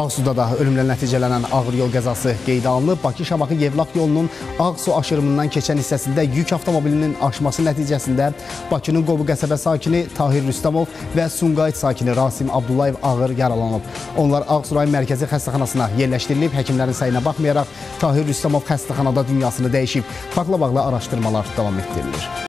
Ağsuda da ölümlə nəticələnən ağır yol qəzası qeydə alınıb. Bakı-Şamaxı Yevlaq yolunun Ağsu aşırımından keçən hissəsində yük avtomobilinin aşması nəticəsində Bakının Qobu qəsəbə sakini Tahir Rüstəmov və Sumqayıt sakini Rasim Abdullayev ağır yaralanıb. Onlar Ağsu rayon mərkəzi xəstəxanasına yerləşdirilib. Həkimlərin sayına baxmayaraq Tahir Rüstəmov xəstəxanada dünyasını dəyişib. Faktla bağlı araşdırmalar davam etdirilir.